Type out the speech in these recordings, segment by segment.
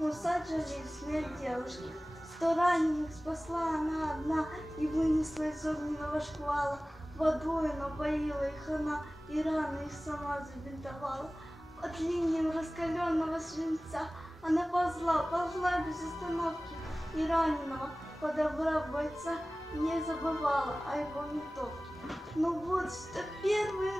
Но сад жалеет смерть девушки. Сто раненых спасла она одна и вынесла из огненного шквала. Водой напоила их она и раны их сама забинтовала. Под линией раскаленного свинца она ползла, ползла без остановки и раненого, подобрав бойца, не забывала о его ментовке. Но вот что первый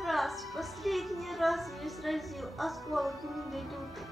раз, в последний раз ее сразил осколок лютый.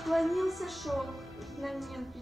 Склонился шелк,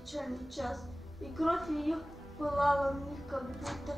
печальный час, и кровь ее пылала в них, как будто.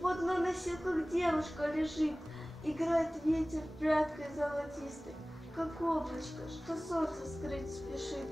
Вот на носилках девушка лежит, играет ветер прядкой золотистой, как облачко, что солнце скрыть спешит.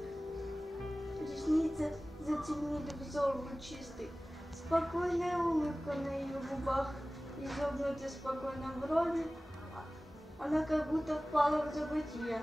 Ресницы затемнили взор лучистый, спокойная улыбка на ее губах, изогнуты спокойно брови, а- она как будто впала в забытье,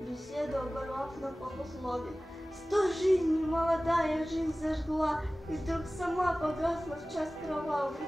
беседу оборвав на полуслове. Сто жизней молодая жизнь зажгла, и вдруг сама погасла в час кровавый.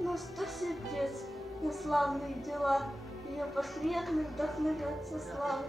Но сто сердец на славные дела, ее посмертный вдохновется славой.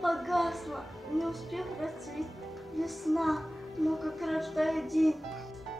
Погасла, не успев расцвет весна, но как рождает день,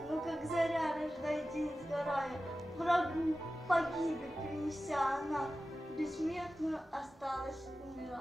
но как заря рождает день сгорая, врагу погибель принеся она, бессмертную осталась умирая.